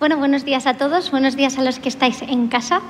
Bueno, buenos días a todos, buenos días a los que estáis en casa.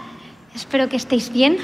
Espero que estéis bien.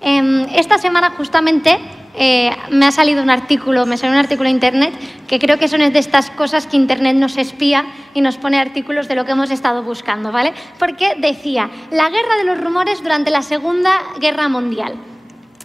Em, esta semana justamente eh, me ha salido un artículo, me salió un artículo en internet que creo que son de estas cosas que internet nos espía y nos pone artículos de lo que hemos estado buscando, ¿vale? Porque decía, la guerra de los rumores durante la Segunda Guerra Mundial.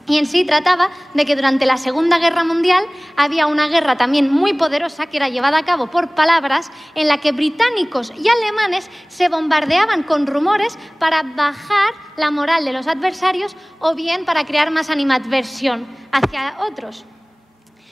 Y en sí trataba de que durante la Segunda Guerra Mundial había una guerra también muy poderosa que era llevada a cabo por palabras en la que británicos y alemanes se bombardeaban con rumores para bajar la moral de los adversarios o bien para crear más animadversión hacia otros.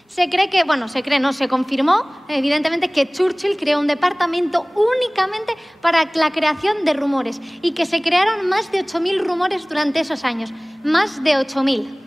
Se cree que, bueno, se cree, no, se confirmó evidentemente que Churchill creó un departamento únicamente para la creación de rumores y que se crearon más de 8.000 rumores durante esos años, más de 8.000.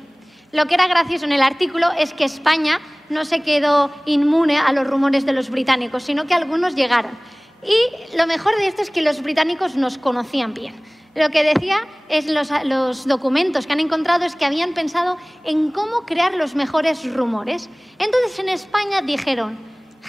Lo que era gracioso en el artículo es que España no se quedó inmune a los rumores de los británicos, sino que algunos llegaron. Y lo mejor de esto es que los británicos nos conocían bien. Lo que decía es los, los, documentos que han encontrado es que habían pensado en cómo crear los mejores rumores. Entonces en España dijeron,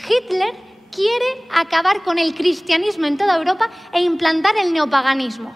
Hitler quiere acabar con el cristianismo en toda Europa e implantar el neopaganismo.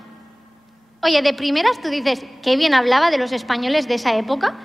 Oye, de primeras tú dices, qué bien hablaba de los españoles de esa época,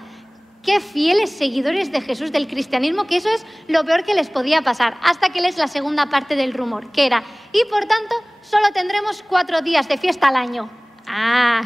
qué fieles seguidores de Jesús del cristianismo, que eso es lo peor que les podía pasar, hasta que lees la segunda parte del rumor, que era, y por tanto, solo tendremos cuatro días de fiesta al año. Ah,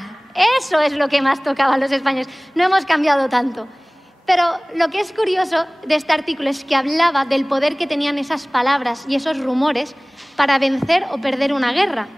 eso es lo que más tocaba a los españoles, no hemos cambiado tanto. Pero lo que es curioso de este artículo es que hablaba del poder que tenían esas palabras y esos rumores para vencer o perder una guerra.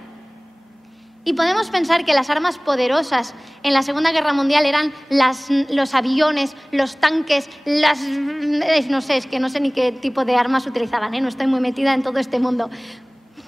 Y podemos pensar que las armas poderosas en la Segunda Guerra Mundial eran los aviones, los tanques, las... no sé, es que no sé ni qué tipo de armas utilizaban, ¿eh? no estoy muy metida en todo este mundo.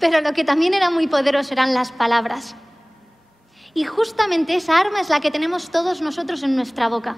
Pero lo que también era muy poderoso eran las palabras. Y justamente esa arma es la que tenemos todos nosotros en nuestra boca,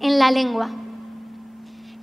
en la lengua.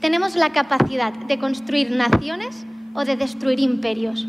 Tenemos la capacidad de construir naciones o de destruir imperios,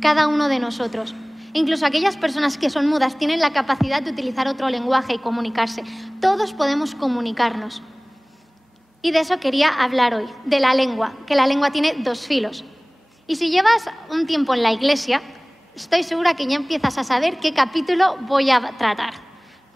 cada uno de nosotros. Incluso aquellas personas que son mudas tienen la capacidad de utilizar otro lenguaje y comunicarse. Todos podemos comunicarnos. Y de eso quería hablar hoy, de la lengua, que la lengua tiene dos filos. Y si llevas un tiempo en la iglesia, estoy segura que ya empiezas a saber qué capítulo voy a tratar,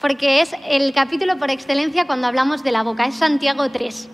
porque es el capítulo por excelencia cuando hablamos de la boca, es Santiago 3.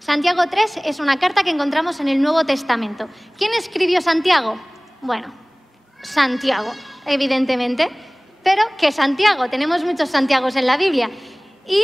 Santiago 3 es una carta que encontramos en el Nuevo Testamento. ¿Quién escribió Santiago? Bueno, Santiago, evidentemente, pero que Santiago, tenemos muchos Santiagos en la Biblia. Y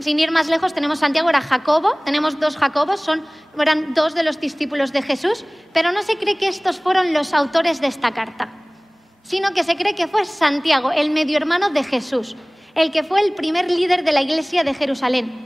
sin ir más lejos, tenemos Santiago, era Jacobo, tenemos dos Jacobos, son, eran dos de los discípulos de Jesús, pero no se cree que estos fueron los autores de esta carta, sino que se cree que fue Santiago, el medio hermano de Jesús, el que fue el primer líder de la iglesia de Jerusalén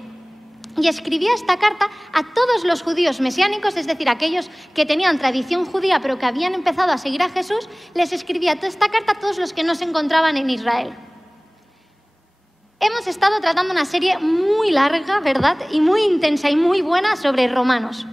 y escribía esta carta a todos los judíos mesiánicos, es decir, aquellos que tenían tradición judía pero que habían empezado a seguir a Jesús, les escribía esta carta a todos los que no se encontraban en Israel. Hemos estado tratando una serie muy larga, ¿verdad? Y muy intensa y muy buena sobre Romanos.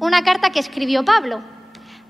Una carta que escribió Pablo.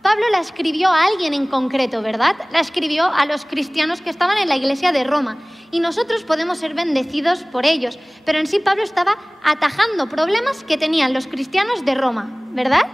Pablo la escribió a alguien en concreto, ¿verdad? La escribió a los cristianos que estaban en la iglesia de Roma. Y nosotros podemos ser bendecidos por ellos. Pero en sí Pablo estaba atajando problemas que tenían los cristianos de Roma, ¿verdad?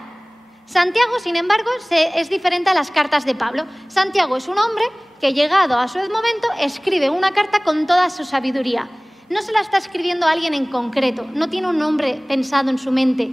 Santiago, sin embargo, es diferente a las cartas de Pablo. Santiago es un hombre que, llegado a su momento, escribe una carta con toda su sabiduría. No se la está escribiendo a alguien en concreto, no tiene un nombre pensado en su mente,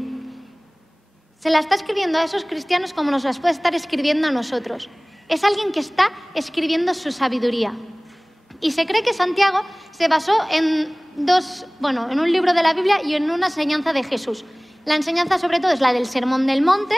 se la está escribiendo a esos cristianos como nos las puede estar escribiendo a nosotros. Es alguien que está escribiendo su sabiduría. Y se cree que Santiago se basó en dos, bueno, en un libro de la Biblia y en una enseñanza de Jesús. La enseñanza sobre todo es la del Sermón del Monte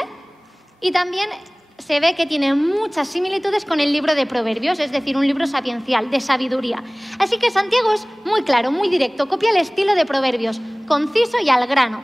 y también se ve que tiene muchas similitudes con el libro de Proverbios, es decir, un libro sapiencial, de sabiduría. Así que Santiago es muy claro, muy directo, copia el estilo de Proverbios, conciso y al grano.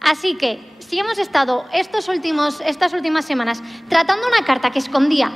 Así que, si hemos estado estos últimos, estas últimas semanas tratando una carta que escondía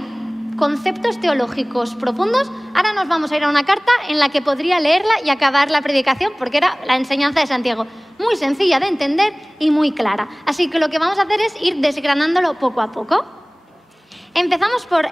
conceptos teológicos profundos, ahora nos vamos a ir a una carta en la que podría leerla y acabar la predicación, porque era la enseñanza de Santiago. Muy sencilla de entender y muy clara. Así que lo que vamos a hacer es ir desgranándolo poco a poco. Empezamos por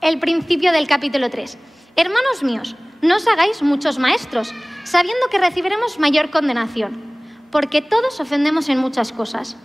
el principio del capítulo 3. Hermanos míos, no os hagáis muchos maestros, sabiendo que recibiremos mayor condenación porque todos ofendemos en muchas cosas.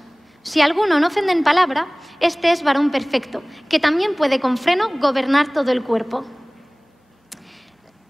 Si alguno no ofende en palabra, este es varón perfecto, que también puede con freno gobernar todo el cuerpo.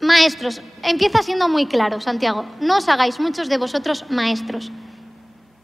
Maestros, empieza siendo muy claro, Santiago. No os hagáis muchos de vosotros maestros.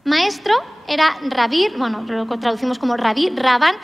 Maestro era rabí, bueno, lo traducimos como rabí, rabán,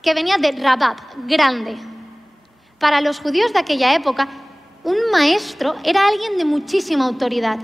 que venía de rabab, grande. Para los judíos de aquella época, un maestro era alguien de muchísima autoridad.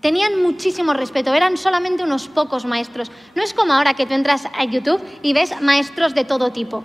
Tenían muchísimo respeto, eran solamente unos pocos maestros. No es como ahora que tú entras a YouTube y ves maestros de todo tipo.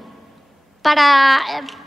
Para,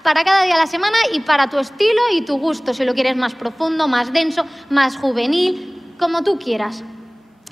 para, cada día de la semana y para tu estilo y tu gusto, si lo quieres más profundo, más denso, más juvenil, como tú quieras.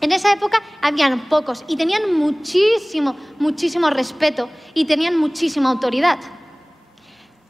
En esa época habían pocos y tenían muchísimo, muchísimo respeto y tenían muchísima autoridad.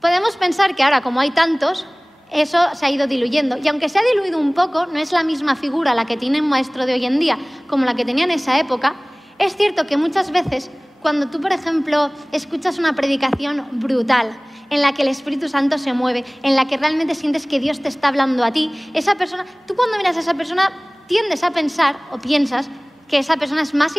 Podemos pensar que ahora, como hay tantos, eso se ha ido diluyendo. Y aunque se ha diluido un poco, no es la misma figura la que tiene un maestro de hoy en día como la que tenía en esa época, es cierto que muchas veces cuando tú, por ejemplo, escuchas una predicación brutal, en la que el Espíritu Santo se mueve, en la que realmente sientes que Dios te está hablando a ti, esa persona, tú cuando miras a esa persona tiendes a pensar o piensas que esa persona es más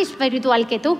espiritual que tú,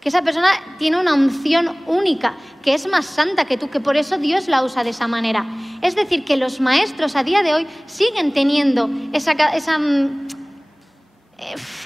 que esa persona tiene una unción única, que es más santa que tú, que por eso Dios la usa de esa manera. Es decir, que los maestros a día de hoy siguen teniendo esa, esa, mm,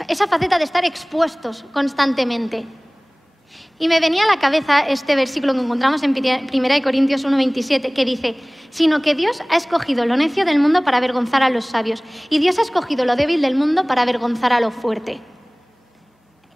esa faceta de estar expuestos constantemente. Y me venía a la cabeza este versículo que encontramos en 1 Corintios 1:27, que dice, sino que Dios ha escogido lo necio del mundo para avergonzar a los sabios, y Dios ha escogido lo débil del mundo para avergonzar a lo fuerte.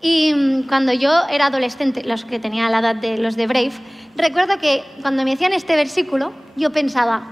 Y mm, cuando yo era adolescente, los que tenía la edad de los de Brave, recuerdo que cuando me decían este versículo, yo pensaba,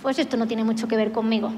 pues esto no tiene mucho que ver conmigo,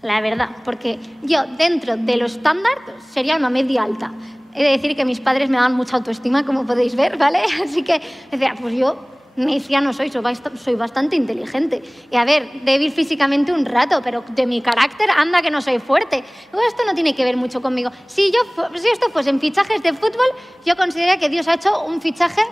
la verdad, porque yo dentro de lo estándar sería una media alta, He de decir que mis padres me daban mucha autoestima, como podéis ver, ¿vale? Así que decía, pues yo me decía, no soy, soy bastante inteligente. Y a ver, débil físicamente un rato, pero de mi carácter anda que no soy fuerte. esto no tiene que ver mucho conmigo. Si, yo, si esto fuese en fichajes de fútbol, yo consideraría que Dios ha hecho un fichaje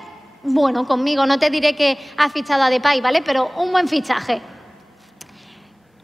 bueno conmigo. No te diré que ha fichado a Depay, ¿vale? Pero un buen fichaje.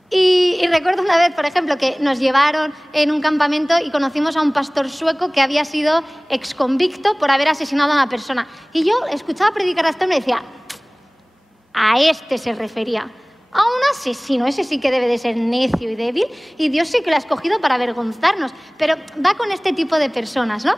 Y, recuerdo una vez, por ejemplo, que nos llevaron en un campamento y conocimos a un pastor sueco que había sido exconvicto por haber asesinado a una persona. Y yo escuchaba predicar a este y decía, a este se refería, a un asesino, ese sí que debe de ser necio y débil, y Dios sí que lo ha escogido para avergonzarnos, pero va con este tipo de personas, ¿no?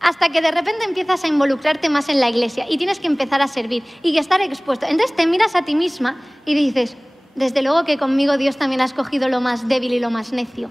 Hasta que de repente empiezas a involucrarte más en la iglesia y tienes que empezar a servir y estar expuesto. Entonces te miras a ti misma y dices, desde luego que conmigo Dios también ha escogido lo más débil y lo más necio.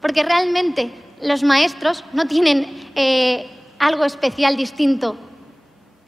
Porque realmente los maestros no tienen eh, algo especial distinto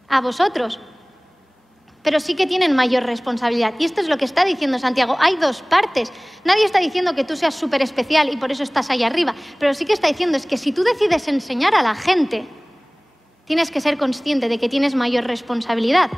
a vosotros, pero sí que tienen mayor responsabilidad. Y esto es lo que está diciendo Santiago. Hay dos partes. Nadie está diciendo que tú seas súper especial y por eso estás ahí arriba, pero sí que está diciendo es que si tú decides enseñar a la gente, tienes que ser consciente de que tienes mayor responsabilidad.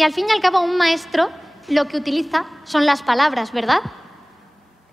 Y al fin y al cabo un maestro lo que utiliza son las palabras, ¿verdad?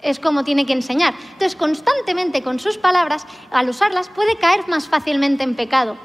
Es como tiene que enseñar. Entonces, constantemente con sus palabras, al usarlas, puede caer más fácilmente en pecado.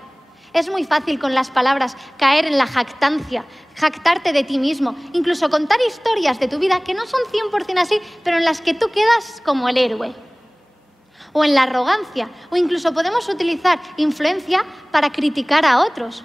Es muy fácil con las palabras caer en la jactancia, jactarte de ti mismo, incluso contar historias de tu vida que no son 100% así, pero en las que tú quedas como el héroe. O en la arrogancia, o incluso podemos utilizar influencia para criticar a otros,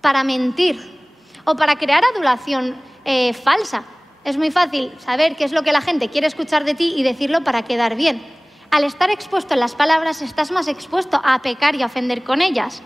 para mentir, o para crear adulación eh, falsa. Es muy fácil saber qué es lo que la gente quiere escuchar de ti y decirlo para quedar bien. Al estar expuesto en las palabras estás más expuesto a pecar y a ofender con ellas.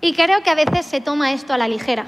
Y creo que a veces se toma esto a la ligera.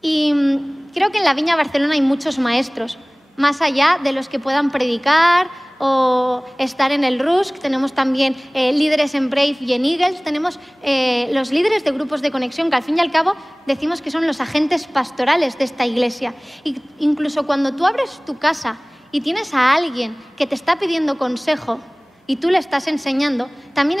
Y mm, creo que en la Viña Barcelona hay muchos maestros, más allá de los que puedan predicar o estar en el RUSC, tenemos también eh, líderes en Brave y en Eagles, tenemos eh, los líderes de grupos de conexión que al fin y al cabo decimos que son los agentes pastorales de esta iglesia. Y incluso cuando tú abres tu casa y tienes a alguien que te está pidiendo consejo y tú le estás enseñando, también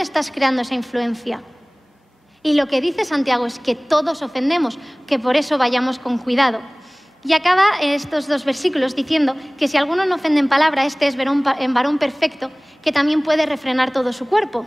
estás creando esa influencia. Y lo que dice Santiago es que todos ofendemos, que por eso vayamos con cuidado. Y acaba estos dos versículos diciendo que si alguno no ofende en palabra, este es en varón perfecto, que también puede refrenar todo su cuerpo.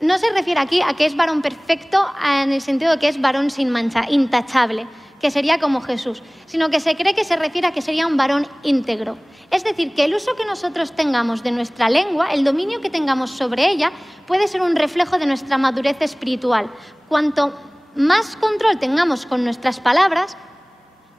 No se refiere aquí a que es varón perfecto en el sentido de que es varón sin mancha, intachable, que sería como Jesús, sino que se cree que se refiere a que sería un varón íntegro. Es decir, que el uso que nosotros tengamos de nuestra lengua, el dominio que tengamos sobre ella, puede ser un reflejo de nuestra madurez espiritual. Cuanto más control tengamos con nuestras palabras,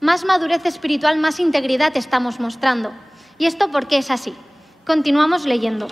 más madurez espiritual, más integridad estamos mostrando. ¿Y esto por qué es así? Continuamos leyendo.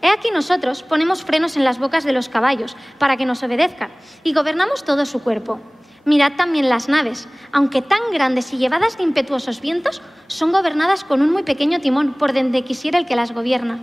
He aquí nosotros ponemos frenos en las bocas de los caballos para que nos obedezcan y gobernamos todo su cuerpo. Mirad también las naves, aunque tan grandes y llevadas de impetuosos vientos, son gobernadas con un muy pequeño timón por donde quisiera el que las gobierna.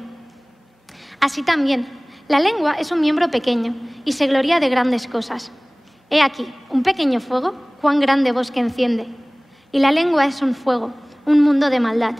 Así también, la lengua es un miembro pequeño y se gloria de grandes cosas. He aquí, un pequeño fuego, cuán grande bosque enciende. Y la lengua es un fuego, un mundo de maldad.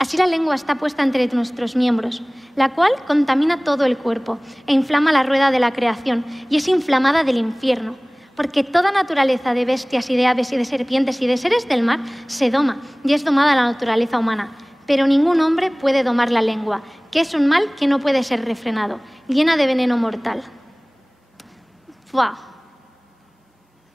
Así la lengua está puesta entre nuestros miembros, la cual contamina todo el cuerpo e inflama la rueda de la creación y es inflamada del infierno, porque toda naturaleza de bestias y de aves y de serpientes y de seres del mar se doma y es domada la naturaleza humana. Pero ningún hombre puede domar la lengua, que es un mal que no puede ser refrenado, llena de veneno mortal. ¡Wow!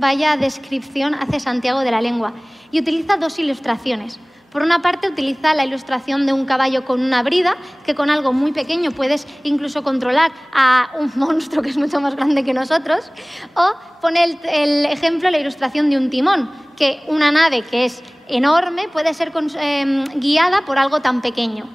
Vaya descripción hace Santiago de la lengua y utiliza dos ilustraciones. Por una parte, utiliza la ilustración de un caballo con una brida, que con algo muy pequeño puedes incluso controlar a un monstruo que es mucho más grande que nosotros. O pone el, ejemplo, la ilustración de un timón, que una nave que es enorme puede ser em, guiada por algo tan pequeño.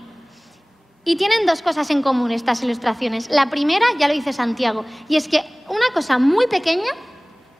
Y tienen dos cosas en común estas ilustraciones. La primera, ya lo dice Santiago, y es que una cosa muy pequeña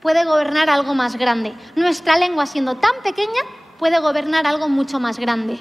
puede gobernar algo más grande. Nuestra lengua, siendo tan pequeña, puede gobernar algo mucho más grande.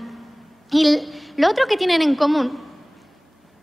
Y lo otro que tienen en común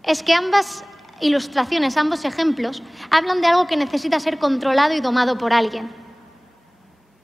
es que ambas ilustraciones, ambos ejemplos, hablan de algo que necesita ser controlado y domado por alguien.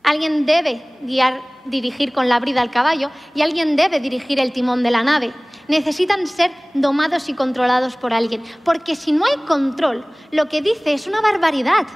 Alguien debe guiar, dirigir con la brida al caballo y alguien debe dirigir el timón de la nave. Necesitan ser domados y controlados por alguien, porque si no hay control, lo que dice es una barbaridad.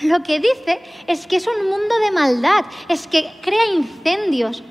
Lo que dice es que es un mundo de maldad, es que crea incendios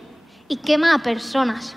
y quema a personas.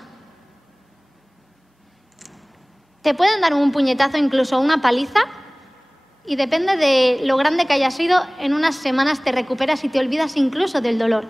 Te pueden dar un puñetazo, incluso una paliza, y depende de lo grande que haya sido, en unas semanas te recuperas y te olvidas incluso del dolor.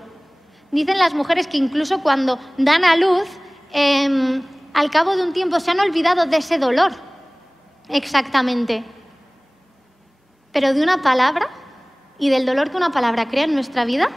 Dicen las mujeres que incluso cuando dan a luz, em, al cabo de un tiempo se han olvidado de ese dolor, exactamente. Pero de una palabra y del dolor que una palabra crea en nuestra vida,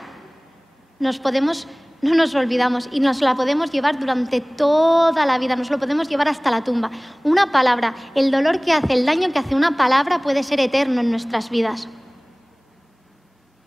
nos podemos, no nos olvidamos y nos la podemos llevar durante toda la vida, nos lo podemos llevar hasta la tumba. Una palabra, el dolor que hace, el daño que hace una palabra puede ser eterno en nuestras vidas.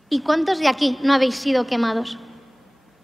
¿Y cuántos de aquí no habéis sido quemados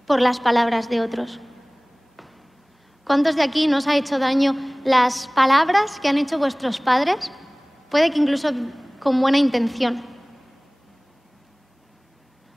por las palabras de otros? ¿Cuántos de aquí nos ha hecho daño las palabras que han hecho vuestros padres? Puede que incluso con buena intención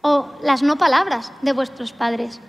o las no palabras de vuestros padres.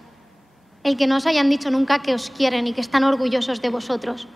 El que no os hayan dicho nunca que os quieren y que están orgullosos de vosotros.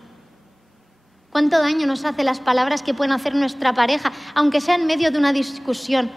¿Cuánto daño nos hace las palabras que pueden hacer nuestra pareja, aunque sea en medio de una discusión?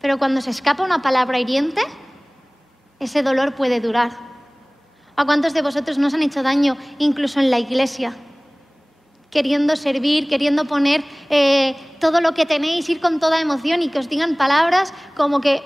Pero cuando se escapa una palabra hiriente, ese dolor puede durar. ¿A cuántos de vosotros nos han hecho daño incluso en la iglesia? Queriendo servir, queriendo poner eh, todo lo que tenéis, ir con toda emoción y que os digan palabras como que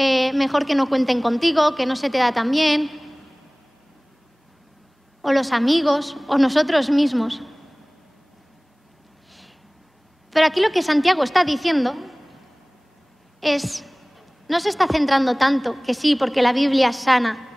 eh, mejor que no cuenten contigo, que no se te da tan bien, o los amigos, o nosotros mismos. Pero aquí lo que Santiago está diciendo es, no se está centrando tanto, que sí, porque la Biblia es sana,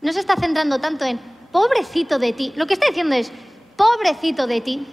no se está centrando tanto en, pobrecito de ti, lo que está diciendo es, pobrecito de ti,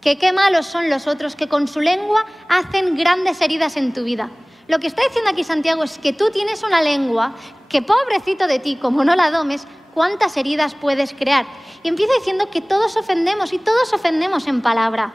que qué malos son los otros que con su lengua hacen grandes heridas en tu vida. Lo que está diciendo aquí Santiago es que tú tienes una lengua que pobrecito de ti, como no la domes, cuántas heridas puedes crear. Y empieza diciendo que todos ofendemos y todos ofendemos en palabra.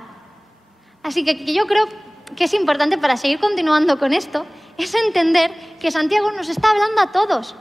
Así que yo creo que es importante para seguir continuando con esto, es entender que Santiago nos está hablando a todos.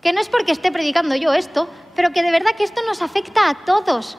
Que no es porque esté predicando yo esto, pero que de verdad que esto nos afecta a todos.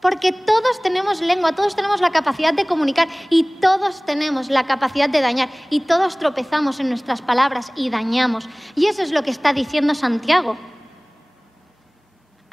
Porque todos tenemos lengua, todos tenemos la capacidad de comunicar y todos tenemos la capacidad de dañar y todos tropezamos en nuestras palabras y dañamos. Y eso es lo que está diciendo Santiago.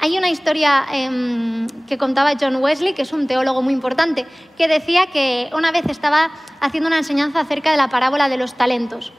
Hay una historia em, que contaba John Wesley, que es un teólogo muy importante, que decía que una vez estaba haciendo una enseñanza acerca de la parábola de los talentos,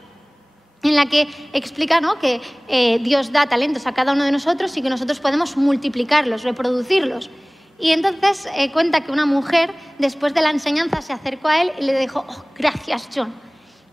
en la que explica que eh, Dios da talentos a cada uno de nosotros y que nosotros podemos multiplicarlos, reproducirlos. Y entonces eh, cuenta que una mujer, después de la enseñanza, se acercó a él y le dijo, oh, gracias John.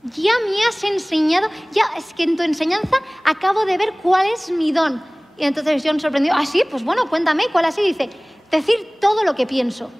Ya me has enseñado, ya es que en tu enseñanza acabo de ver cuál es mi don. Y entonces John sorprendió, ah, sí, pues bueno, cuéntame cuál así. Dice, decir todo lo que pienso.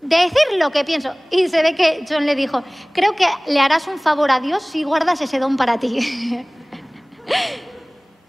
Decir lo que pienso. Y se ve que John le dijo, creo que le harás un favor a Dios si guardas ese don para ti.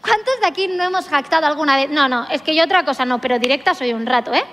¿Cuántos de aquí no hemos jactado alguna vez? No, no, es que yo otra cosa no, pero directa soy un rato, ¿eh?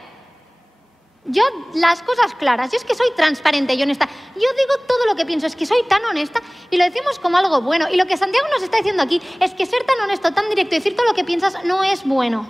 Yo las cosas claras, yo es que soy transparente y honesta. Yo digo todo lo que pienso, es que soy tan honesta y lo decimos como algo bueno. Y lo que Santiago nos está diciendo aquí es que ser tan honesto, tan directo y decir todo lo que piensas no es bueno.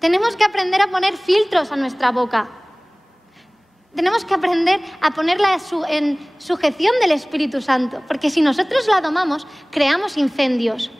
Tenemos que aprender a poner filtros a nuestra boca. Tenemos que aprender a ponerla en sujeción del Espíritu Santo, porque si nosotros la domamos, creamos incendios.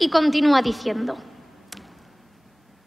Y continúa diciendo,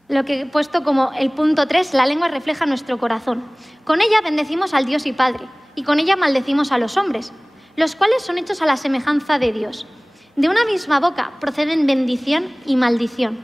lo que he puesto como el punto 3, la lengua refleja nuestro corazón. Con ella bendecimos al Dios y Padre, y con ella maldecimos a los hombres, los cuales son hechos a la semejanza de Dios. De una misma boca proceden bendición y maldición.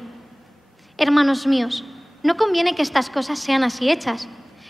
Hermanos míos, no conviene que estas cosas sean así hechas.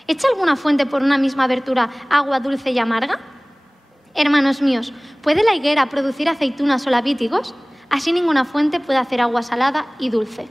¿Echa alguna fuente por una misma abertura agua dulce y amarga? Hermanos míos, ¿puede la higuera producir aceitunas o lavítigos? Así ninguna fuente puede hacer agua salada y dulce.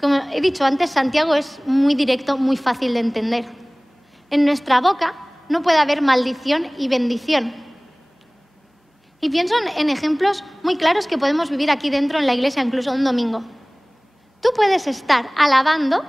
Como he dicho antes, Santiago es muy directo, muy fácil de entender. En nuestra boca no puede haber maldición y bendición. Y pienso en ejemplos muy claros que podemos vivir aquí dentro en la iglesia, incluso un domingo. Tú puedes estar alabando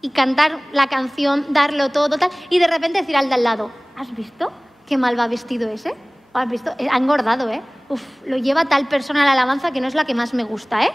y cantar la canción, darlo todo, tal, y de repente decir al de al lado, ¿has visto qué mal va vestido ese? Has? Eh, ha engordado, ¿eh? Uf, lo lleva tal persona a la alabanza que no es la que más me gusta, ¿eh?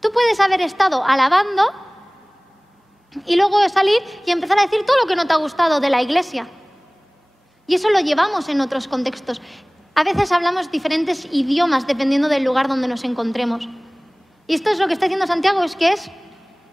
Tú puedes haber estado alabando y luego salir y empezar a decir todo lo que no te ha gustado de la iglesia. Y eso lo llevamos en otros contextos. A veces hablamos diferentes idiomas dependiendo del lugar donde nos encontremos. Y esto es lo que está diciendo Santiago, es que es,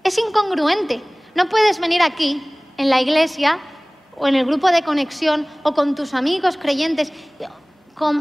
es incongruente. No puedes venir aquí, en la iglesia, o en el grupo de conexión o con tus amigos creyentes,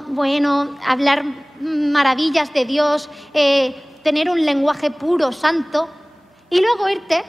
bueno, hablar maravillas de Dios, eh, tener un lenguaje puro, santo, y luego irte,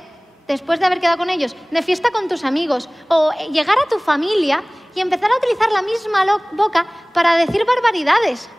después de haber quedado con ellos, de fiesta con tus amigos, o llegar a tu familia y empezar a utilizar la misma boca para decir barbaridades.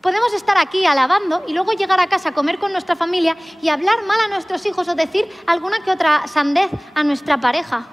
Podemos estar aquí alabando y luego llegar a casa a comer con nuestra familia y hablar mal a nuestros hijos o decir alguna que otra sandez a nuestra pareja.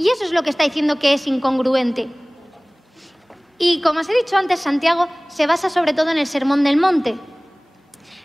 Y eso es lo que está diciendo que es incongruente. Y como os he dicho antes, Santiago se basa sobre todo en el Sermón del Monte.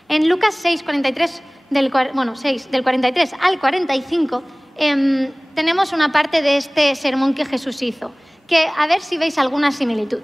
En Lucas 6, 43, del, bueno, 6, del 43 al 45, em, tenemos una parte de este sermón que Jesús hizo, que a ver si veis alguna similitud.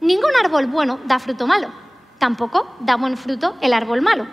Ningún árbol bueno da fruto malo, tampoco da buen fruto el árbol malo.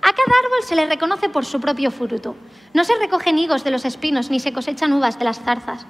A cada árbol se le reconoce por su propio fruto. No se recogen higos de los espinos ni se cosechan uvas de las zarzas.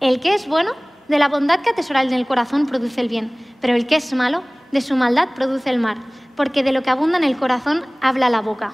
El que es bueno, de la bondad que atesora en el corazón produce el bien, pero el que es malo, de su maldad produce el mal, porque de lo que abunda en el corazón habla la boca.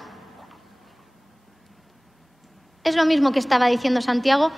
Es lo mismo que estaba diciendo Santiago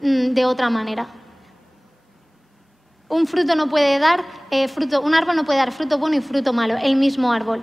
mm, de otra manera. Un fruto no puede dar eh, fruto, un árbol no puede dar fruto bueno y fruto malo, el mismo árbol.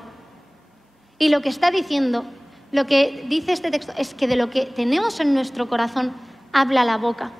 Y lo que está diciendo, lo que dice este texto, es que de lo que tenemos en nuestro corazón habla la boca.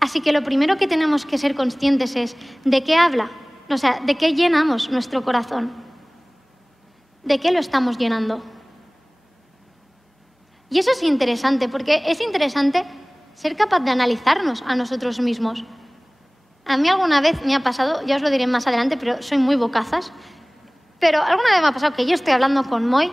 Así que lo primero que tenemos que ser conscientes es de qué habla, o sea, de qué llenamos nuestro corazón, de qué lo estamos llenando. Y eso es interesante, porque es interesante ser capaz de analizarnos a nosotros mismos. A mí alguna vez me ha pasado, ya os lo diré más adelante, pero soy muy bocazas, pero alguna vez me ha pasado que yo estoy hablando con Moy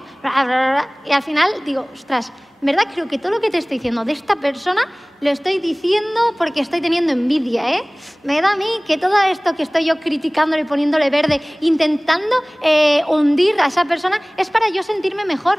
y al final digo, ostras, ¿verdad? Creo que todo lo que te estoy diciendo de esta persona lo estoy diciendo porque estoy teniendo envidia, ¿eh? Me da a mí que todo esto que estoy yo criticándole, poniéndole verde, intentando eh, hundir a esa persona, es para yo sentirme mejor.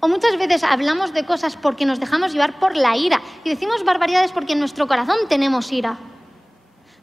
O muchas veces hablamos de cosas porque nos dejamos llevar por la ira y decimos barbaridades porque en nuestro corazón tenemos ira.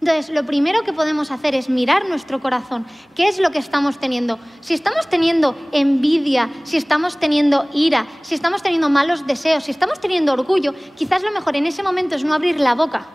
Entonces, lo primero que podemos hacer es mirar nuestro corazón. ¿Qué es lo que estamos teniendo? Si estamos teniendo envidia, si estamos teniendo ira, si estamos teniendo malos deseos, si estamos teniendo orgullo, quizás lo mejor en ese momento es no abrir la boca,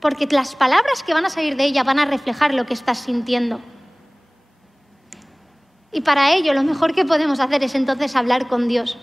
porque las palabras que van a salir de ella van a reflejar lo que estás sintiendo. Y para ello lo mejor que podemos hacer es entonces hablar con Dios.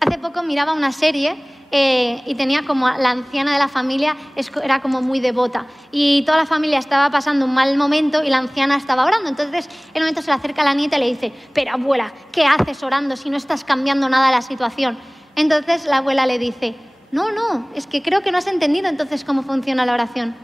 Hace poco miraba una serie eh, y tenía como la anciana de la familia era como muy devota y toda la familia estaba pasando un mal momento y la anciana estaba orando. Entonces en un momento se le acerca a la nieta y le dice, pero abuela, ¿qué haces orando si no estás cambiando nada la situación? Entonces la abuela le dice, no, no, es que creo que no has entendido entonces cómo funciona la oración.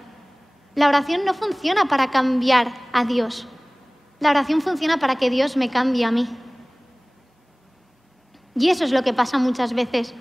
La oración no funciona para cambiar a Dios. La oración funciona para que Dios me cambie a mí. Y eso es lo que pasa muchas veces.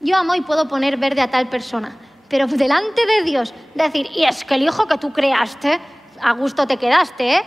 Yo amo y puedo poner verde a tal persona, pero delante de Dios decir, y es que el hijo que tú creaste, a gusto te quedaste, ¿eh?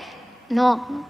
No.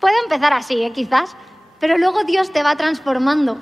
Puede empezar así, ¿eh? quizás, pero luego Dios te va transformando.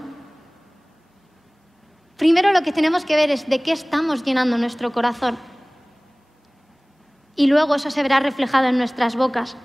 Primero lo que tenemos que ver es de qué estamos llenando nuestro corazón. Y luego eso se verá reflejado en nuestras bocas.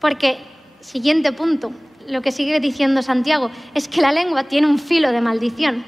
Porque, siguiente punto, lo que sigue diciendo Santiago es que la lengua tiene un filo de maldición.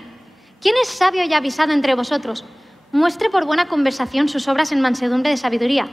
¿Quién es sabio y avisado entre vosotros? Muestre por buena conversación sus obras en mansedumbre de sabiduría.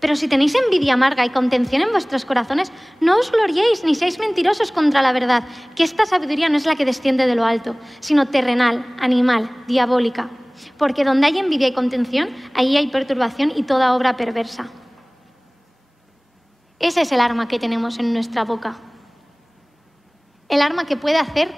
Pero si tenéis envidia amarga y contención en vuestros corazones, no os gloriéis ni seáis mentirosos contra la verdad, que esta sabiduría no es la que desciende de lo alto, sino terrenal, animal, diabólica. Porque donde hay envidia y contención, ahí hay perturbación y toda obra perversa. Ese es el arma que tenemos en nuestra boca el arma que puede hacer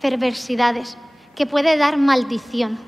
perversidades, que puede dar maldición.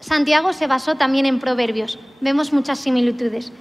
Santiago se basó también en proverbios. Vemos muchas similitudes.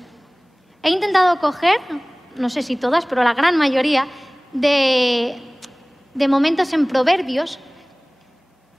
He intentado coger, no sé si todas, pero la gran mayoría, de, de momentos en proverbios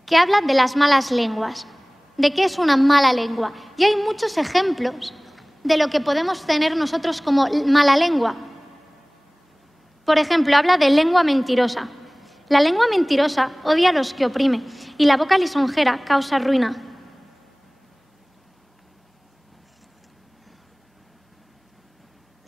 que hablan de las malas lenguas, de qué es una mala lengua. Y hay muchos ejemplos de lo que podemos tener nosotros como mala lengua. Por ejemplo, habla de lengua mentirosa. La lengua mentirosa odia a los que oprime y la boca lisonjera causa ruina.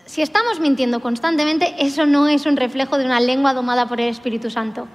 Si estamos mintiendo constantemente, eso no es un reflejo de una lengua domada por el Espíritu Santo.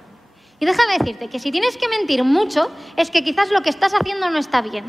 Y déjame decirte que si tienes que mentir mucho, es que quizás lo que estás haciendo no está bien.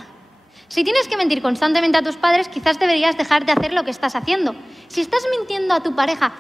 Si tienes que mentir constantemente a tus padres, quizás deberías dejar de hacer lo que estás haciendo. Si estás mintiendo a tu pareja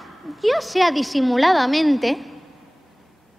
ya sea disimuladamente,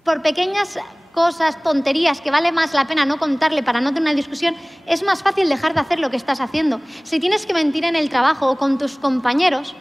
por pequeñas cosas, tonterías que vale más la pena no contarle para no tener una discusión, es más fácil dejar de hacer lo que estás haciendo. Si tienes que mentir en el trabajo o con tus compañeros,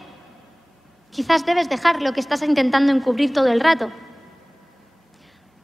quizás debes dejar lo que estás intentando encubrir todo el rato.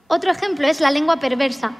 Otro ejemplo es la lengua perversa.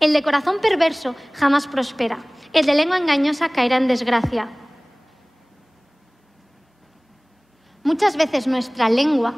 El de corazón perverso jamás prospera. El de lengua engañosa caerá en desgracia. Muchas veces nuestra lengua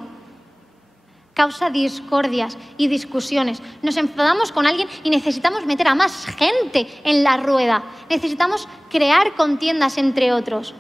causa discordias y discusiones. Nos enfadamos con alguien y necesitamos meter a más gente en la rueda. Necesitamos crear contiendas entre otros.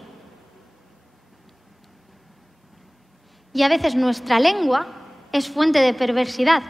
Y a veces nuestra lengua es fuente de perversidad.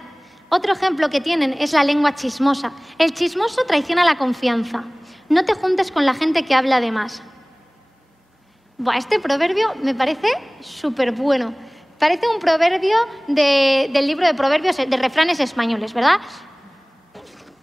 Otro ejemplo que tienen es la lengua chismosa. El chismoso traiciona la confianza. No te juntes con la gente que habla de más este proverbio me parece súper bueno. Parece un proverbio del libro de proverbios de refranes españoles, ¿verdad?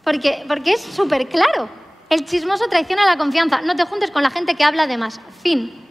Porque, porque es súper claro. El chismoso traiciona la confianza. No te juntes con la gente que habla de más. Fin.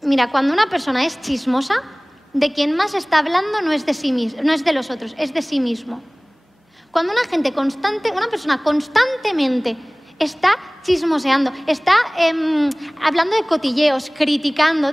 Mira, cuando una persona es chismosa, de quien más está hablando no es de sí mismo, no es de los otros, es de sí mismo. Cuando una gente constante, una persona constantemente está chismoseando, está em, hablando de cotilleos, criticando.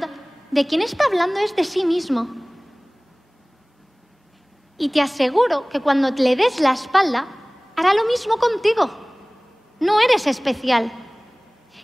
¿De quién está hablando es de sí mismo? Y te aseguro que cuando le des la espalda, hará lo mismo contigo. No eres especial.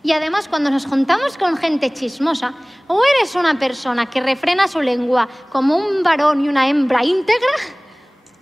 Y además, cuando nos juntamos con gente chismosa, o eres una persona que refrena su lengua como un varón y una hembra íntegra,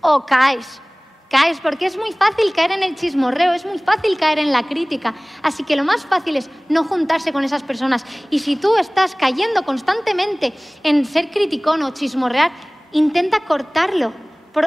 o caes caes, porque es muy fácil caer en el chismorreo, es muy fácil caer en la crítica. Así que lo más fácil es no juntarse con esas personas. Y si tú estás cayendo constantemente en ser criticón o chismorrear, intenta cortarlo.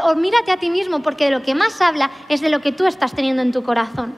O mírate a ti mismo, porque de lo que más habla es de lo que tú estás teniendo en tu corazón.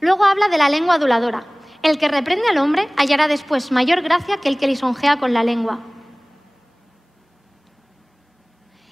Luego habla de la lengua aduladora. El que reprende al hombre hallará después mayor gracia que el que lisonjea con la lengua.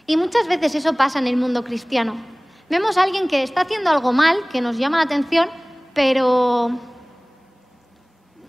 Y muchas veces eso pasa en el mundo cristiano. Vemos a alguien que está haciendo algo mal, que nos llama la atención, pero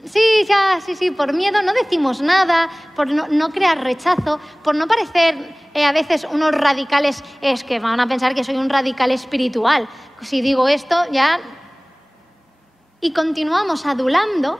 sí, ya, sí, sí, por miedo no decimos nada, por no, crear rechazo, por no parecer eh, a veces unos radicales, es que van a pensar que soy un radical espiritual. Si digo esto, ya... Y continuamos adulando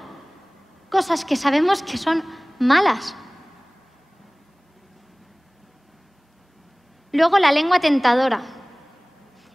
cosas que sabemos que son malas. Luego la lengua tentadora.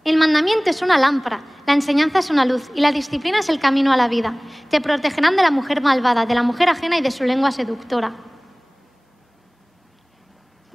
El mandamiento es una lámpara, la enseñanza es una luz y la disciplina es el camino a la vida. Te protegerán de la mujer malvada, de la mujer ajena y de su lengua seductora.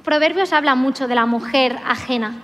Proverbios habla mucho de la mujer ajena.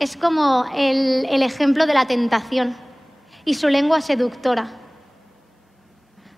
Es como el, el ejemplo de la tentación y su lengua seductora.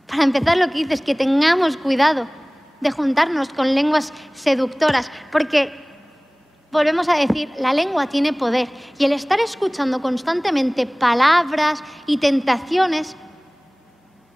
Para empezar, lo que dice es que tengamos cuidado de juntarnos con lenguas seductoras, porque volvemos a decir, la lengua tiene poder y el estar escuchando constantemente palabras y tentaciones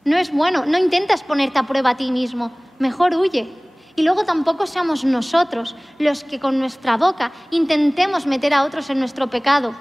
no es bueno. No intentas ponerte a prueba a ti mismo, mejor huye. Y luego tampoco seamos nosotros los que con nuestra boca intentemos meter a otros en nuestro pecado,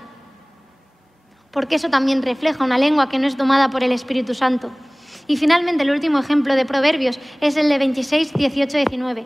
porque eso también refleja una lengua que no es domada por el Espíritu Santo. Y finalmente el último ejemplo de Proverbios es el de 26, 18, 19.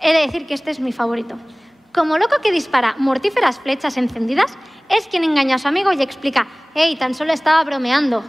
He de decir que este es mi favorito. Como loco que dispara mortíferas flechas encendidas, es quien engaña a su amigo y explica, hey, tan solo estaba bromeando.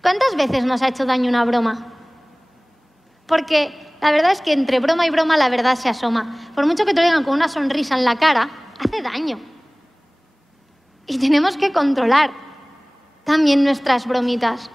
¿Cuántas veces nos ha hecho daño una broma? Porque la verdad es que entre broma y broma la verdad se asoma. Por mucho que te lo digan con una sonrisa en la cara, hace daño. Y tenemos que controlar también nuestras bromitas.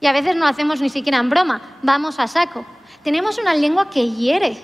Y a veces no hacemos ni siquiera en broma, vamos a saco. Tenemos una lengua que hiere.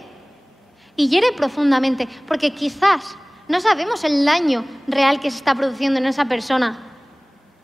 Y hiere profundamente, porque quizás no sabemos el daño real que se está produciendo en esa persona.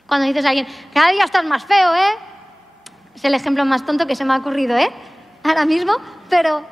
Cuando dices a alguien, cada día estás más feo, ¿eh? Es el ejemplo más tonto que se me ha ocurrido, ¿eh? Ahora mismo, pero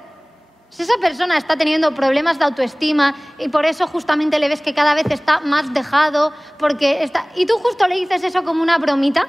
si esa persona está teniendo problemas de autoestima y por eso justamente le ves que cada vez está más dejado, porque está... Y tú justo le dices eso como una bromita,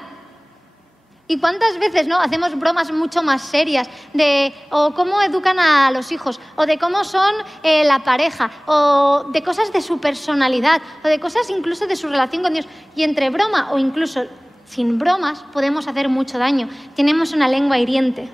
¿Y cuántas veces no hacemos bromas mucho más serias de o cómo educan a los hijos, o de cómo son eh, la pareja, o de cosas de su personalidad, o de cosas incluso de su relación con Dios? Y entre broma o incluso sin bromas podemos hacer mucho daño. Tenemos una lengua hiriente.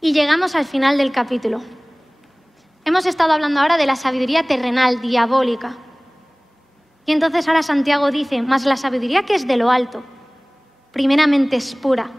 Y llegamos al final del capítulo. Hemos estado hablando ahora de la sabiduría terrenal, diabólica. Y entonces ahora Santiago dice, más la sabiduría que es de lo alto, primeramente es pura,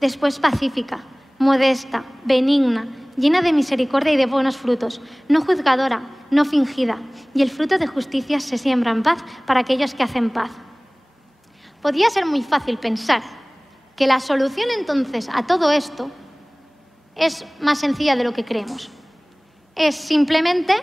después pacífica, modesta, benigna, llena de misericordia y de buenos frutos, no juzgadora, no fingida, y el fruto de justicia se siembra en paz para aquellos que hacen paz. Podría ser muy fácil pensar que la solución entonces a todo esto es más sencilla de lo que creemos. Es simplemente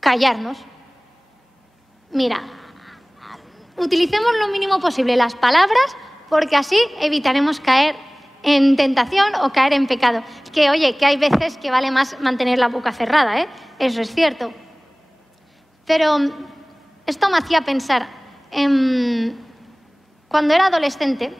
callarnos, Mira, utilicemos lo mínimo posible las palabras porque así evitaremos caer en tentación o caer en pecado. Que oye, que hay veces que vale más mantener la boca cerrada, ¿eh? Eso es cierto. Pero esto me hacía pensar, cuando era adolescente,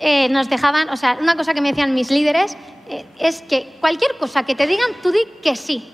eh, nos dejaban, o sea, una cosa que me decían mis líderes eh, es que cualquier cosa que te digan, tú di que sí.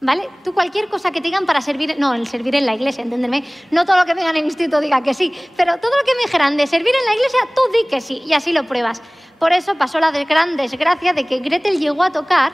¿Vale? Tú cualquier cosa que te digan para servir, no, el servir en la iglesia, entenderme, no todo lo que me digan en el instituto diga que sí, pero todo lo que me dijeran de servir en la iglesia, tú di que sí, y así lo pruebas. Por eso pasó la gran desgracia de que Gretel llegó a tocar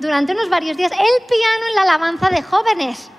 durante unos varios días el piano en la alabanza de jóvenes.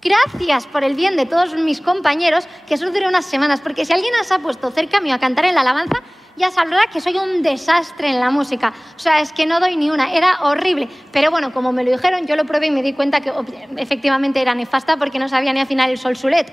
Gracias por el bien de todos mis compañeros, que eso duró unas semanas, porque si alguien se ha puesto cerca mío a cantar en la alabanza, ya sabrá que soy un desastre en la música. O sea, es que no doy ni una, era horrible. Pero bueno, como me lo dijeron, yo lo probé y me di cuenta que efectivamente era nefasta porque no sabía ni afinar el sol sulet.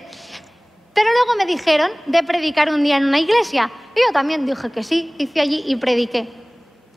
Pero luego me dijeron de predicar un día en una iglesia. Y yo también dije que sí, hice allí y prediqué.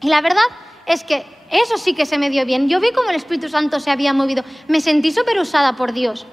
Y la verdad es que eso sí que se me dio bien. Yo vi cómo el Espíritu Santo se había movido. Me sentí súper usada por Dios.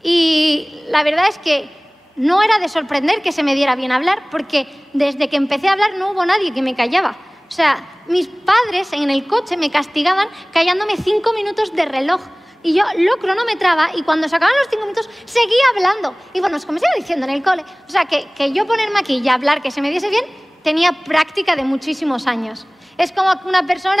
Y la verdad es que no era de sorprender que se me diera bien hablar, porque desde que empecé a hablar no hubo nadie que me callaba. O sea, mis padres en el coche me castigaban callándome cinco minutos de reloj. Y yo lo cronometraba y cuando se acababan los cinco minutos seguía hablando. Y bueno, como se iba diciendo en el cole. O sea, que, que yo ponerme aquí y hablar, que se me diese bien, tenía práctica de muchísimos años. Es como una persona,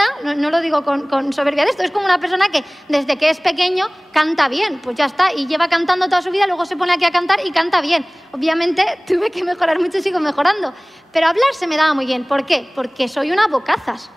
no, lo digo con, con, soberbia de esto, es como una persona que desde que es pequeño canta bien, pues ya está, y lleva cantando toda su vida, luego se pone aquí a cantar y canta bien. Obviamente tuve que mejorar mucho y sigo mejorando, pero hablar se me daba muy bien. ¿Por qué? Porque soy una bocazas.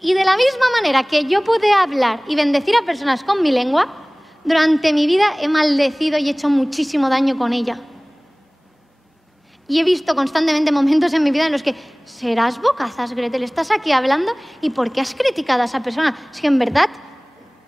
Y de la misma manera que yo pude hablar y bendecir a personas con mi lengua, durante mi vida he maldecido y hecho muchísimo daño con ella. Y he visto constantemente momentos en mi vida en los que, serás bocazas, Gretel, estás aquí hablando y ¿por qué has criticado a esa persona? Si en verdad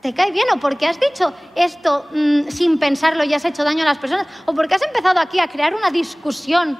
te cae bien o porque has dicho esto mm, sin pensarlo y has hecho daño a las personas o porque has empezado aquí a crear una discusión.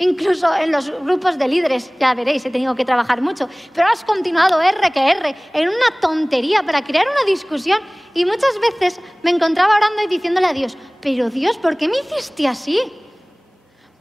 Incluso en los grupos de líderes, ya veréis, he tenido que trabajar mucho, pero has continuado R que R en una tontería para crear una discusión y muchas veces me encontraba orando y diciéndole a Dios, pero Dios, ¿por qué me hiciste así?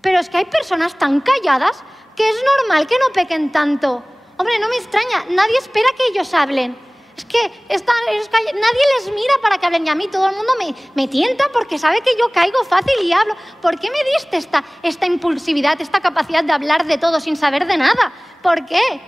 Pero es que hay personas tan calladas que es normal que no pequen tanto. Hombre, no me extraña, nadie espera que ellos hablen. Es que nadie les mira para que hablen y a mí todo el mundo me, me, tienta porque sabe que yo caigo fácil y hablo. ¿Por qué me diste esta, esta impulsividad, esta capacidad de hablar de todo sin saber de nada? ¿Por qué?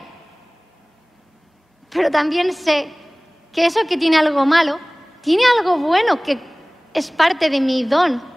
Pero también sé que eso que tiene algo malo, tiene algo bueno que es parte de mi don.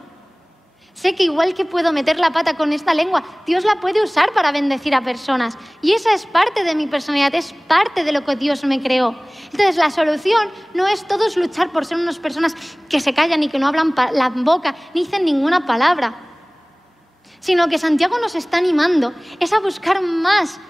Sé que igual que puedo meter la pata con esta lengua, Dios la puede usar para bendecir a personas. Y esa es parte de mi personalidad, es parte de lo que Dios me creó. Entonces la solución no es todos luchar por ser unas personas que se callan y que no hablan la boca ni dicen ninguna palabra, sino que Santiago nos está animando, es a buscar más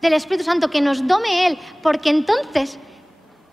del Espíritu Santo, que nos dome Él, porque entonces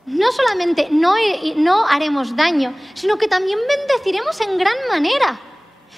no solamente no, no haremos daño, sino que también bendeciremos en gran manera.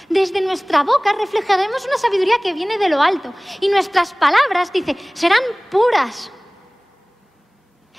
Desde nuestra boca reflejaremos una sabiduría que viene de lo alto. Y nuestras palabras, dice, serán puras.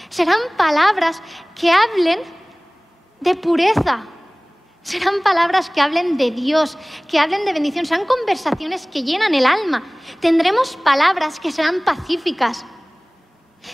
Serán palabras que hablen de pureza. Serán palabras que hablen de Dios, que hablen de bendición. Serán conversaciones que llenan el alma. Tendremos palabras que serán pacíficas.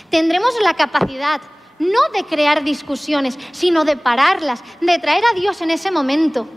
Tendremos la capacidad no de crear discusiones, sino de pararlas, de traer a Dios en ese momento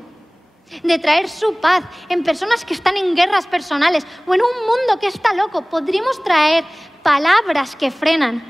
de traer su paz en personas que están en guerras personales o en un mundo que está loco. Podríamos traer palabras que frenan.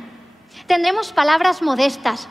Tendremos palabras modestas.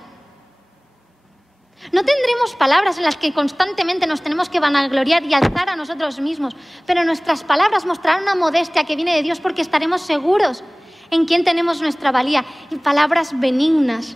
No tendremos palabras en las que constantemente nos tenemos que vanagloriar y alzar a nosotros mismos, pero nuestras palabras mostrarán una modestia que viene de Dios porque estaremos seguros en quién tenemos nuestra valía y palabras benignas.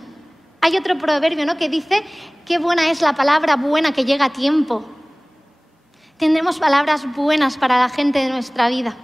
Hay otro proverbio ¿no? que dice, qué buena es la palabra buena que llega a tiempo tendremos palabras buenas para la gente de nuestra vida.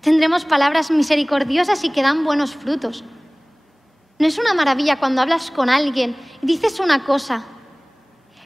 Tendremos palabras misericordiosas y que dan buenos frutos. ¿No es una maravilla cuando hablas con alguien dices una cosa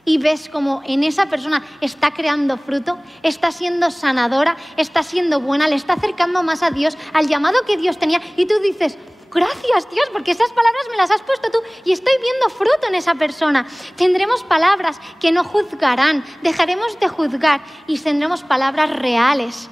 y ves como en esa persona está creando fruto, está siendo sanadora, está siendo buena, le está acercando más a Dios, al llamado que Dios tenía y tú dices, Gracias Dios, porque esas palabras me las has puesto tú y estoy viendo fruto en esa persona. Tendremos palabras que no juzgarán, dejaremos de juzgar y tendremos palabras reales,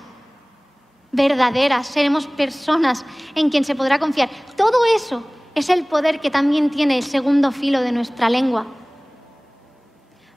verdaderas, seremos personas en quien se podrá confiar. Todo eso es el poder que también tiene el segundo filo de nuestra lengua.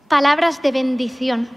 Palabras de bendición.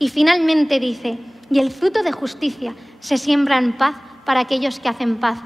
Y finalmente dice, y el fruto de justicia se siembra en paz para aquellos que hacen paz.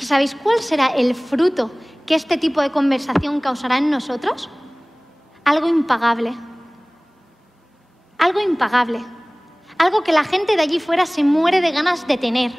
¿Y sabéis cuál será el fruto que este tipo de conversación causará en nosotros? Algo impagable. Algo impagable. Algo que la gente de allí fuera se muere de ganas de tener.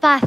Paz.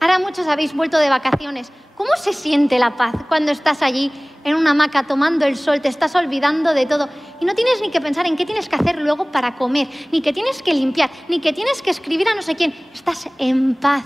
Ahora muchos habéis vuelto de vacaciones. ¿Cómo se siente la paz cuando estás allí en una hamaca tomando el sol, te estás olvidando de todo y no tienes ni que pensar en qué tienes que hacer luego para comer, ni que tienes que limpiar, ni que tienes que escribir a no sé quién? Estás en paz.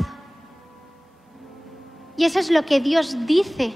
Y eso es lo que Dios dice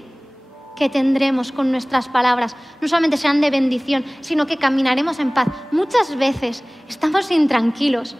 que tendremos con nuestras palabras. No solamente serán de bendición, sino que caminaremos en paz. Muchas veces estamos intranquilos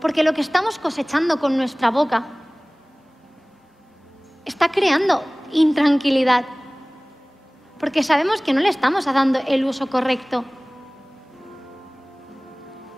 porque lo que estamos cosechando con nuestra boca está creando intranquilidad, porque sabemos que no le estamos dando el uso correcto.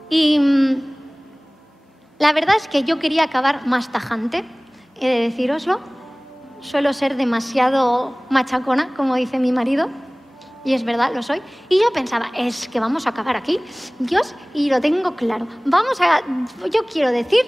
Y mm, la verdad es que yo quería acabar más tajante, he de deciroslo. Suelo ser demasiado machacona, como dice mi marido. Y es verdad, lo soy. Y yo pensaba, es que vamos a acabar aquí, Dios, y lo tengo claro. Vamos a, yo quiero decir,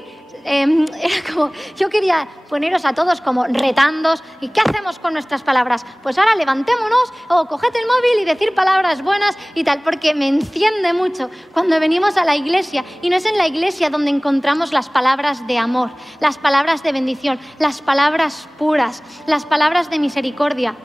em, como, yo quería poneros a todos como retandos, ¿y qué hacemos con nuestras palabras? Pues ahora levantémonos o coged el móvil y decir palabras buenas y tal, porque me enciende mucho cuando venimos a la iglesia, y no es en la iglesia donde encontramos las palabras de amor, las palabras de bendición, las palabras puras, las palabras de misericordia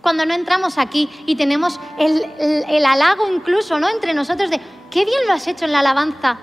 cuando no entramos aquí y tenemos el, halago incluso ¿no? entre nosotros de, qué bien lo has hecho en la alabanza.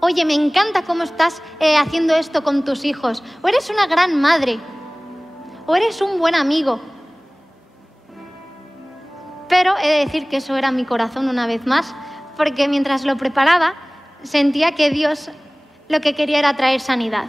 Oye, me encanta cómo estás eh, haciendo esto con tus hijos. O eres una gran madre. O eres un buen amigo. Pero he de decir que eso era mi corazón una vez más, porque mientras lo preparaba sentía que Dios lo que quería era traer sanidad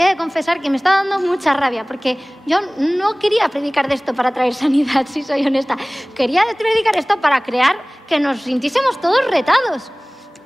he de confesar que me está dando mucha rabia, porque yo no quería predicar de esto para traer sanidad, si soy honesta. Quería predicar esto para crear que nos sintiésemos todos retados.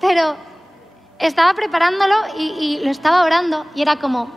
Pero estaba preparándolo y, y lo estaba orando y era como,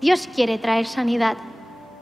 Dios quiere traer sanidad,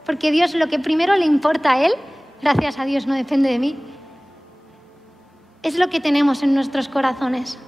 porque Dios lo que primero le importa a Él, gracias a Dios no depende de mí, es lo que tenemos en nuestros corazones.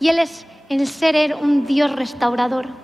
Y Él es el ser un Dios restaurador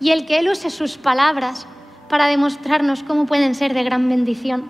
y el que Él use sus palabras para demostrarnos cómo pueden ser de gran bendición.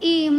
Y,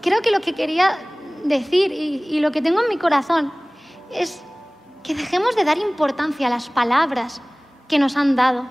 creo que lo que quería decir y, y lo que tengo en mi corazón es que dejemos de dar importancia a las palabras que nos han dado.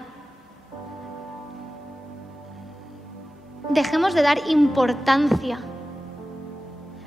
Dejemos de dar importancia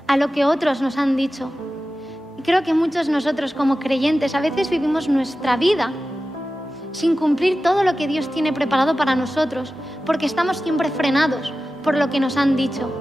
a lo que otros nos han dicho y creo que muchos nosotros como creyentes a veces vivimos nuestra vida sin cumplir todo lo que Dios tiene preparado para nosotros, porque estamos siempre frenados por lo que nos han dicho.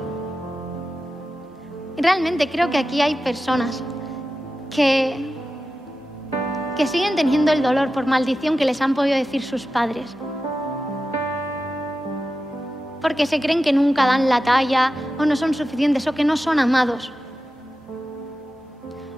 Y realmente creo que aquí hay personas que, que siguen teniendo el dolor por maldición que les han podido decir sus padres. Porque se creen que nunca dan la talla o no son suficientes o que no son amados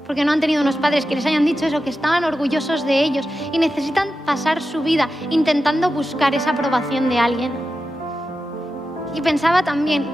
porque no han tenido unos padres que les hayan dicho eso, que estaban orgullosos de ellos y necesitan pasar su vida intentando buscar esa aprobación de alguien. Y pensaba también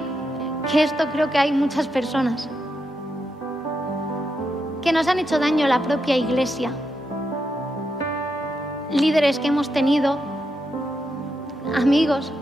que esto creo que hay muchas personas que nos han hecho daño a la propia iglesia. Líderes que hemos tenido, amigos,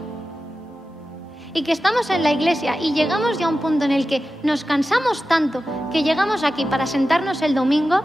y que estamos en la iglesia y llegamos ya a un punto en el que nos cansamos tanto que llegamos aquí para sentarnos el domingo,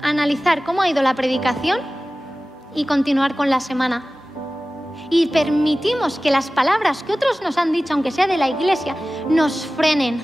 analizar cómo ha ido la predicación y continuar con la semana. Y permitimos que las palabras que otros nos han dicho, aunque sea de la iglesia, nos frenen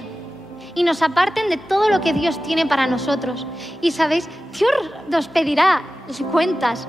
y nos aparten de todo lo que Dios tiene para nosotros. Y sabéis, Dios nos pedirá cuentas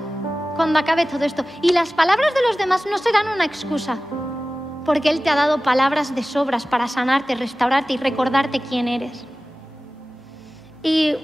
cuando acabe todo esto. Y las palabras de los demás no serán una excusa porque Él te ha dado palabras de sobras para sanarte, restaurarte y recordarte quién eres. Y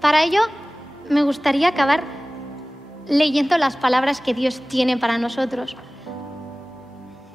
para ello me gustaría acabar leyendo las palabras que Dios tiene para nosotros.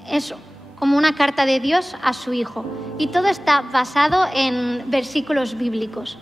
Es como una carta de Dios a su Hijo. Y todo está basado en versículos bíblicos.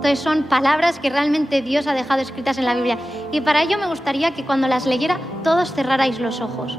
Entonces son palabras que realmente Dios ha dejado escritas en la Biblia. Y para ello me gustaría que cuando las leyera todos cerrarais los ojos.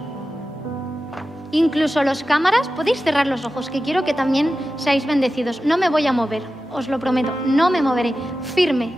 Incluso los cámaras, podéis cerrar los ojos, que quiero que también seáis bendecidos. No me voy a mover, os lo prometo, no me moveré, firme.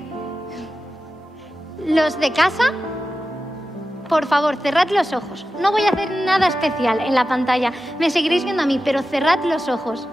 Los de casa, por favor, cerrad los ojos. No voy a hacer nada especial en la pantalla, me seguiréis viendo a mí, pero cerrad los ojos.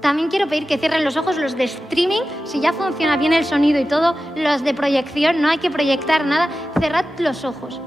También quiero pedir que cierren los ojos los de streaming, si ya funciona bien el sonido y todo, los de proyección, no hay que proyectar nada, cerrad los ojos,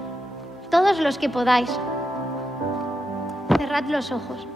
todos los que podáis. Cerrad los ojos,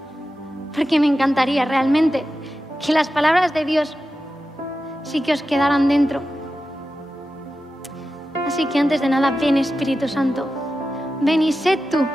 porque me encantaría realmente que las palabras de Dios sí que os quedaran dentro. Así que antes de nada, ven Espíritu Santo, ven y sé tú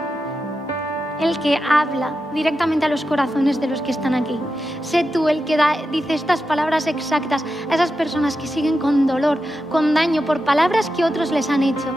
el que habla directamente a los corazones de los que están aquí. Sé tú el que dice estas palabras exactas a esas personas que siguen con dolor, con daño por palabras que otros les han hecho.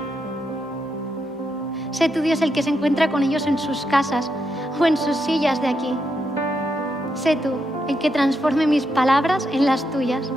Sé tú Dios el que se encuentra con ellos en sus casas o en sus sillas de aquí. Sé tú el que transforme mis palabras en las tuyas.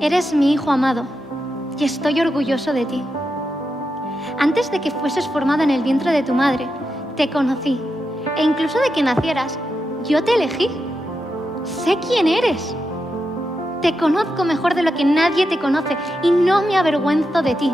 Eres mi hijo amado y estoy orgulloso de ti. Antes de que fueses formado en el vientre de tu madre, te conocí e incluso de que nacieras, yo te elegí. Sé quién eres. Te conozco mejor de lo que nadie te conoce y no me avergüenzo de ti.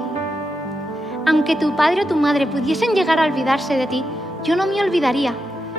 Aunque tu padre o tu madre pudiesen llegar a olvidarse de ti, yo no me olvidaría.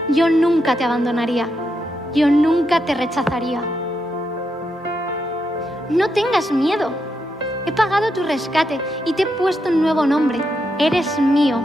Yo nunca te abandonaría. Yo nunca te rechazaría. No tengas miedo. He pagado tu rescate y te he puesto un nuevo nombre. Eres mío.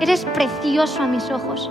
Eres precioso a mis ojos.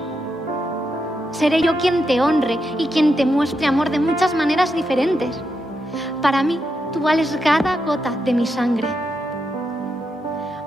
Seré yo quien te honre y quien te muestre amor de muchas maneras diferentes. Para mí, tú vales cada gota de mi sangre.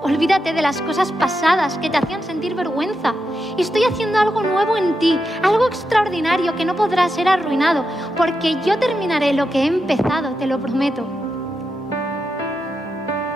Olvídate de las cosas pasadas que te hacían sentir vergüenza. Estoy haciendo algo nuevo en ti, algo extraordinario que no podrá ser arruinado, porque yo terminaré lo que he empezado, te lo prometo.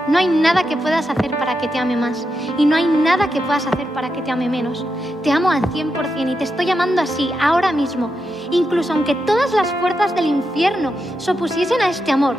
No hay nada que puedas hacer para que te ame más y no hay nada que puedas hacer para que te ame menos. Te amo al 100% y te estoy amando así, ahora mismo. Incluso aunque todas las fuerzas del infierno se opusiesen a este amor,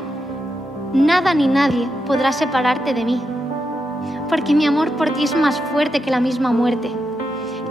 nada ni nadie podrá separarte de mí. Porque mi amor por ti es más fuerte que la misma muerte.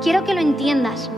Quiero que lo entiendas.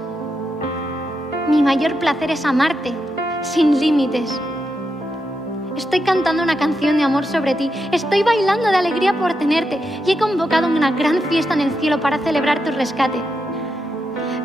Mi mayor placer es amarte sin límites Estoy cantando una canción de amor sobre ti. Estoy bailando de alegría por tenerte y he convocado una gran fiesta en el cielo para celebrar tu rescate.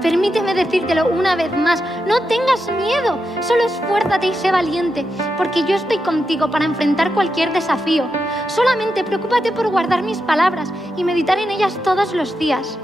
Permíteme decírtelo una vez más, no tengas miedo, solo esfuérzate y sé valiente, porque yo estoy contigo para enfrentar cualquier desafío. Solamente preocúpate por guardar mis palabras y meditar en ellas todos los días.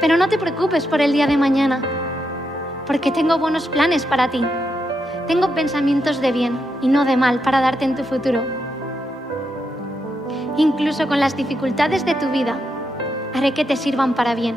Pero no te preocupes por el día de mañana, porque tengo buenos planes para ti. Tengo pensamientos de bien y no de mal para darte en tu futuro. Incluso con las dificultades de tu vida, haré que te sirvan para bien,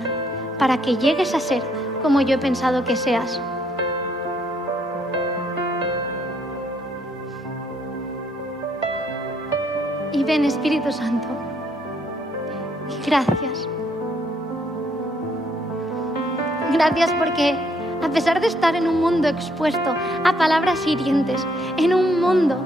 para que llegues a ser como yo he pensado que seas. Y ven Espíritu Santo. gracias. Gracias porque a pesar de estar en un mundo expuesto a palabras hirientes, en un mundo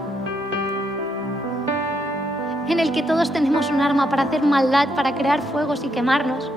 en el que todos tenemos un arma para hacer maldad, para crear fuegos y quemarnos.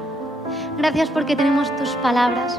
Gracias porque tenemos tus palabras,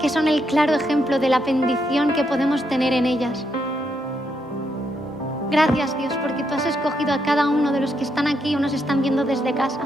que son el claro ejemplo de la bendición que podemos tener en ellas. Gracias Dios porque tú has escogido a cada uno de los que están aquí o nos están viendo desde casa.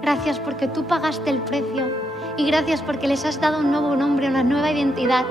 Gracias porque tú pagaste el precio y gracias porque les has dado un nuevo nombre, una nueva identidad.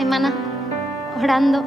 Semana orando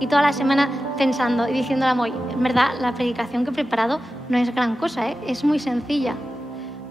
y toda la semana pensando y diciendo a Moy, en verdad la predicación que he preparado no es gran cosa, ¿eh? es muy sencilla.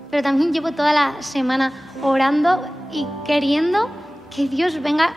Pero también llevo toda la semana orando y queriendo que Dios venga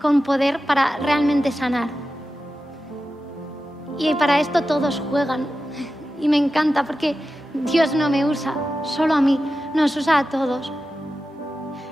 con poder para realmente sanar. Y para esto todos juegan. Y me encanta porque Dios no me usa solo a mí, nos usa a todos.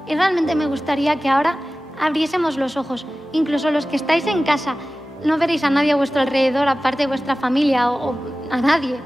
Y realmente me gustaría que ahora abriésemos los ojos, incluso los que estáis en casa, no veréis a nadie a vuestro alrededor, aparte de vuestra familia o, a nadie,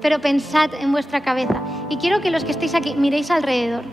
pero pensad en vuestra cabeza. Y quiero que los que estéis aquí miréis alrededor.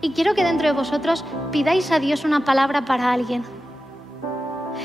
Y quiero que dentro de vosotros pidáis a Dios una palabra para alguien.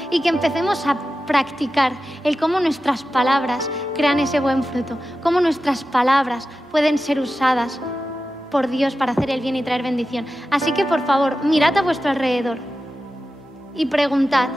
Y que empecemos a practicar el cómo nuestras palabras crean ese buen fruto, cómo nuestras palabras pueden ser usadas por Dios para hacer el bien y traer bendición. Así que por favor, mirad a vuestro alrededor y preguntad.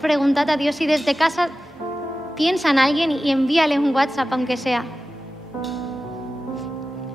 Preguntad a Dios si desde casa piensa en alguien y envíale un WhatsApp aunque sea.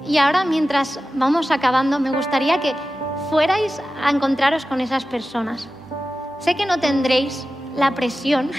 Y ahora mientras vamos acabando, me gustaría que fuerais a encontraros con esas personas. Sé que no tendréis la presión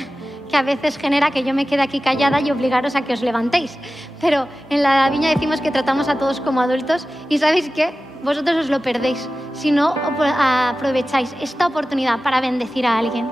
que a veces genera que yo me quede aquí callada y obligaros a que os levantéis. Pero en la viña decimos que tratamos a todos como adultos y ¿sabéis qué? vosotros os lo perdéis si no aprovecháis esta oportunidad para bendecir a alguien.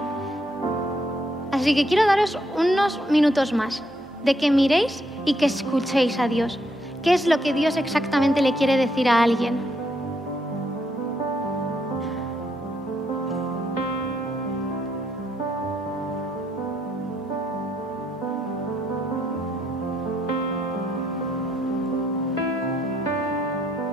Así que quiero daros unos minutos más de que miréis y que escuchéis a Dios. ¿Qué es lo que Dios exactamente le quiere decir a alguien?